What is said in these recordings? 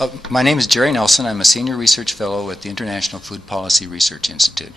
Uh, my name is Jerry Nelson. I'm a senior research fellow at the International Food Policy Research Institute.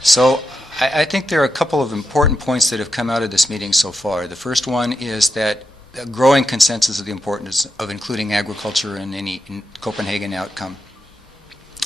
So I, I, think there are a couple of important points that have come out of this meeting so far. The first one is that a growing consensus of the importance of including agriculture in any in Copenhagen outcome.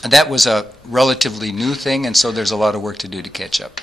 That was a relatively new thing, and so there's a lot of work to do to catch up.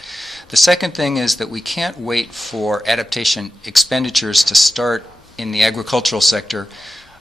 The second thing is that we can't wait for adaptation expenditures to start in the agricultural sector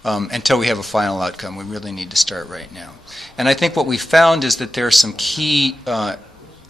um, until we have a final outcome. We really need to start right now. And I think what we found is that there are some key uh,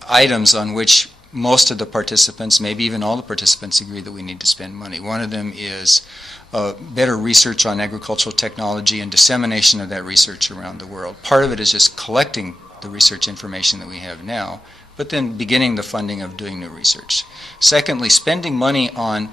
items on which most of the participants, maybe even all the participants, agree that we need to spend money. One of them is uh, better research on agricultural technology and dissemination of that research around the world. Part of it is just collecting the research information that we have now, but then beginning the funding of doing new research. Secondly, spending money on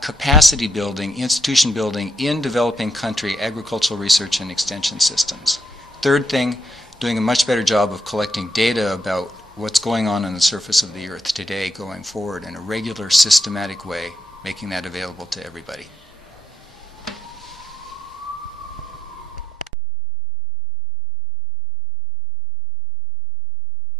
capacity building, institution building in developing country agricultural research and extension systems. Third thing, doing a much better job of collecting data about what's going on on the surface of the earth today going forward in a regular systematic way, making that available to everybody.